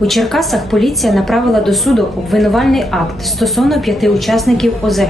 У Черкасах поліція направила до суду обвинувальний акт стосовно п'яти учасників ОЗГ,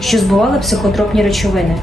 що збували психотропні речовини.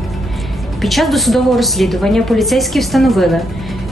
Під час досудового розслідування поліцейські встановили,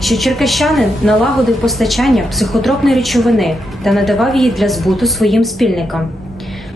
що черкащанин налагодив постачання психотропної речовини та надавав її для збуту своїм спільникам.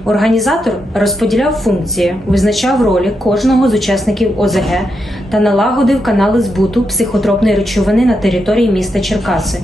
Організатор розподіляв функції, визначав ролі кожного з учасників ОЗГ та налагодив канали збуту психотропної речовини на території міста Черкаси.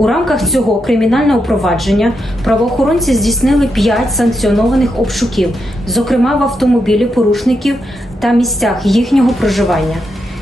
У рамках цього кримінального провадження правоохоронці здійснили п'ять санкціонованих обшуків, зокрема в автомобілі порушників та місцях їхнього проживання.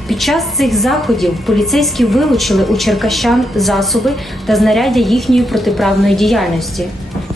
Під час цих заходів поліцейські вилучили у черкащан засоби та знаряддя їхньої протиправної діяльності.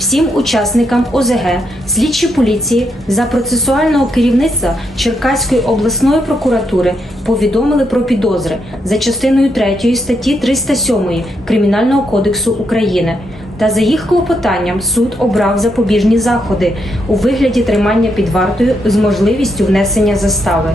Всім учасникам ОЗГ слідчі поліції за процесуального керівництва Черкаської обласної прокуратури повідомили про підозри за частиною 3 статті 307 Кримінального кодексу України. Та за їх клопотанням суд обрав запобіжні заходи у вигляді тримання під вартою з можливістю внесення застави.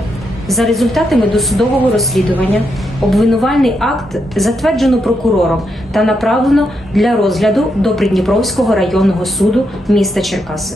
За результатами досудового розслідування обвинувальний акт затверджено прокурором та направлено для розгляду до Придніпровського районного суду міста Черкаси.